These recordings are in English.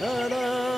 da da.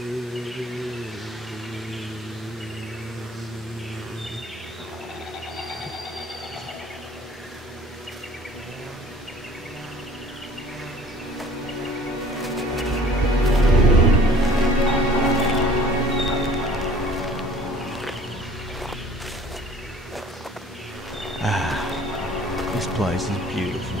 This place is beautiful.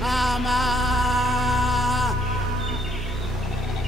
Mama,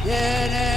yeah, yeah.